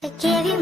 I give you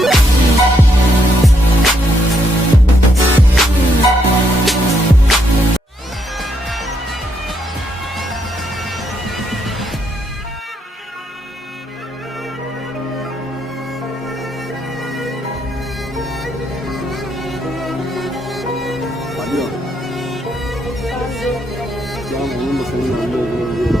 senin yanında olduğunu.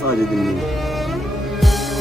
Sadece dinleyin.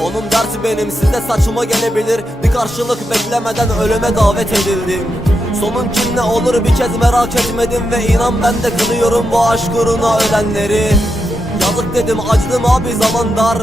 Konum dersi benim size saçıma gelebilir. Bir karşılık beklemeden ölüme davet edildim. Sonun kim ne olur bir kez merak etmedim Ve inan ben de kınıyorum bu aşk uğruna ölenleri. Yazık dedim acıdım abi zaman dar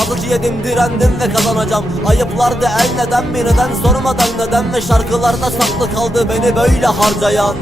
Kazık yedim direndim ve kazanacağım. Ayıplardı el neden bir neden sormadan neden Ve şarkılarda saklı kaldı beni böyle harcayan.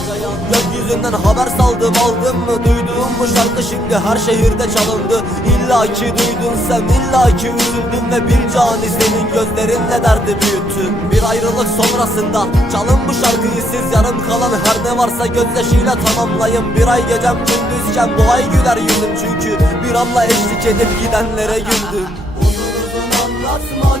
Gökyüzünden haber saldım aldım mı Duyduğum bu şarkı şimdi her şehirde çalındı. İlla ki duydun sen illa ki üzüldün Ve bir cani senin gözlerinle derdi büyüttün. Bir ayrılık sonrasında çalın bu şarkıyı siz Yarım kalan her ne varsa gözyaşıyla tamamlayın. Bir ay gecem gündüzken bu ay güler yüzüm Çünkü bir anla eşlik edip gidenlere güldüm Uzun uzun anlatmak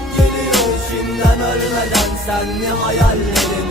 geliyor içimden ölmeden Senli hayallerini sayfalara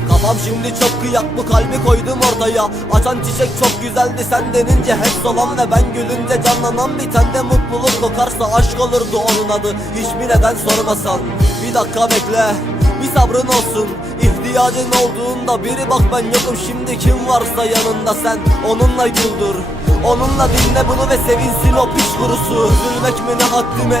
şimdi çok kıyak bu kalbi koydum ortaya. Açan çiçek çok güzeldi sen denince hep solan Ve ben gülünce canlanan bir tende mutluluk kokarsa aşk olurdu onun adı. Hiçbir neden sormasan Bir dakika bekle bir sabrın olsun. İhtiyacın olduğunda biri bak ben yokum şimdi kim varsa yanında sen onunla güldür Onunla dinle bunu ve sevinsin o piç kurusu. Üzülmek mi ne haddime?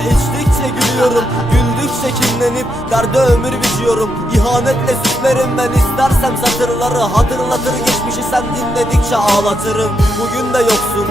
İçtikçe gülüyorum. Güldükçe kinlenip derde ömür biçiyorum. İhanetle süslerim ben istersem satırları. Hatırlatır geçmişi sen dinledikçe ağlatırım. Bugün de yoksun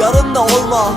yarın da olma.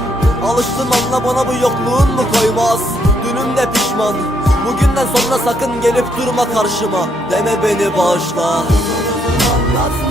Alıştım anla bana bu yokluğun mu koymaz? Dünüm de pişman. Bugünden sonra sakın gelip durma karşıma. Deme beni bağışla. Anlatmak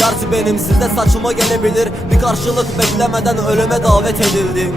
Dersi benim size saçıma gelebilir. Bir karşılık beklemeden ölüme davet edildim.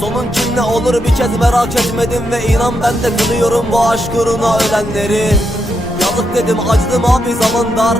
Sonun kim ne olur bir kez merak etmedim Ve inan ben de kınıyorum bu aşk uğruna ölenleri. Yazık dedim acıdım abi zaman dar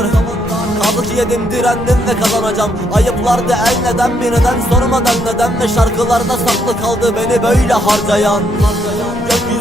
Kazık yedim direndim ve kazanacağım. Ayıplardı el neden bir neden sormadan neden Ve şarkılarda saklı kaldı beni böyle harcayan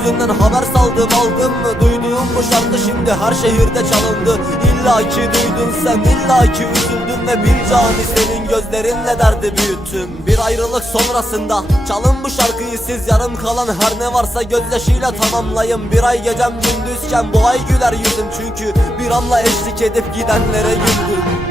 Gökyüzünden haber saldım aldım mı? Duyduğum bu şarkı şimdi her şehirde çalındı. İlla ki duydun sen illa ki üzüldün Ve bir cani senin gözlerinle derdi büyüttüm. Bir ayrılık sonrasında çalın bu şarkıyı siz Yarım kalan her ne varsa gözyaşıyla tamamlayın. Bir ay gecem gündüzken bu ay güler yüzüm Çünkü bir anla eşlik edip gidenlere güldüm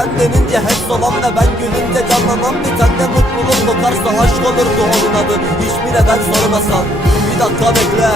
sen denince hep solan ve ben gülünce canlanan bir tane mutluluğun kokarsa aşk olurdu onun adı. Hiçbir neden sormasan Bir dakika bekle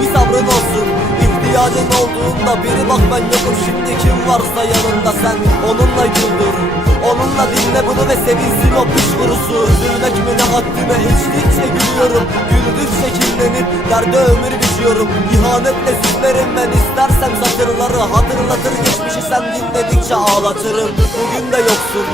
bir sabrın olsun. İhtiyacın olduğunda biri bak ben yokum. Şimdi kim varsa yanında sen Onunla güldür Onunla dinle bunu ve sevinsin o piç kurusu. Üzülmek mi ne haddime içtikçe gülüyorum. Güldükçe kinlenip derde ömür biçiyorum. İhanetle süslerim ben istersem satırları Hatırlatır. Geçmişi sen dinledikçe ağlatırım. Bugün de yoksun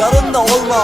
yarın da olma.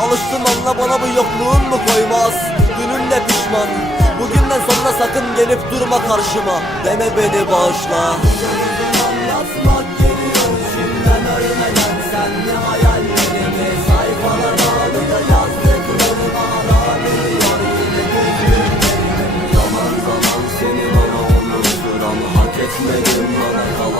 Alıştım anla bana bu yokluğun mu koymaz? Dünün de pişman. Bugünden sonra sakın gelip durma karşıma. Deme beni bağışla